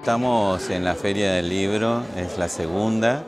Estamos en la Feria del Libro, es la segunda,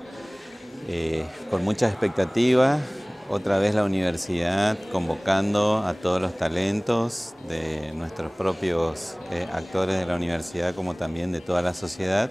eh, con muchas expectativas. Otra vez la universidad convocando a todos los talentos de nuestros propios eh, actores de la universidad como también de toda la sociedad.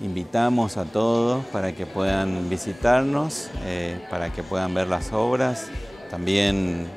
Invitamos a todos para que puedan visitarnos, eh, para que puedan ver las obras. También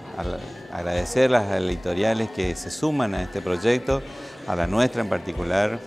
agradecer a las editoriales que se suman a este proyecto, a la nuestra en particular,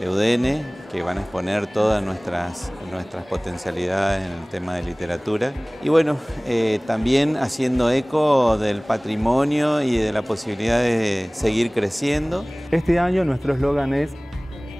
EUDN, que van a exponer todas nuestras, nuestras potencialidades en el tema de literatura. Y bueno, eh, también haciendo eco del patrimonio y de la posibilidad de seguir creciendo. Este año nuestro eslogan es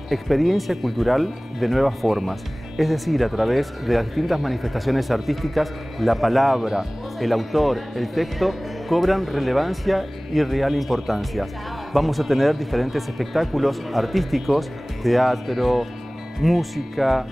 experiencia cultural de nuevas formas, es decir, a través de las distintas manifestaciones artísticas, la palabra, el autor, el texto cobran relevancia y real importancia. Vamos a tener diferentes espectáculos artísticos, teatro, música,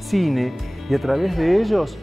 cine, y a través de ellos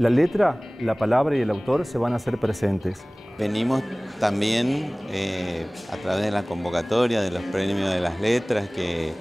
la letra, la palabra y el autor se van a hacer presentes. Venimos también eh, a través de la convocatoria de los premios de las letras, que,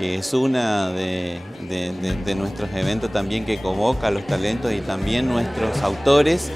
es una de, nuestros eventos también que convoca a los talentos y también nuestros autores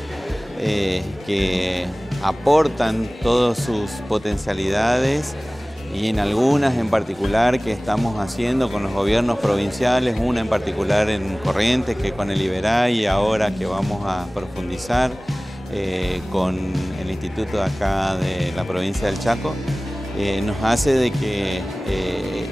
eh, que aportan todas sus potencialidades y en algunas en particular que estamos haciendo con los gobiernos provinciales, una en particular en Corrientes que con el Iberay y ahora que vamos a profundizar eh, con el instituto de acá de la provincia del Chaco, eh, nos hace de que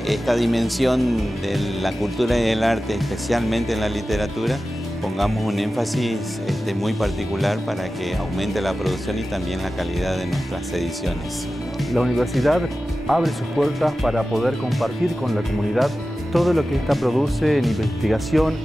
esta dimensión de la cultura y el arte, especialmente en la literatura, pongamos un énfasis este, muy particular para que aumente la producción y también la calidad de nuestras ediciones. La universidad abre sus puertas para poder compartir con la comunidad todo lo que ésta produce en investigación,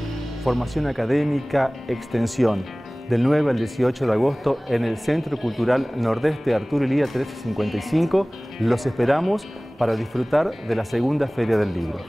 formación académica, extensión. Del 9 al 18 de agosto en el Centro Cultural Nordeste Arturo Elía 1355 los esperamos para disfrutar de la segunda Feria del Libro.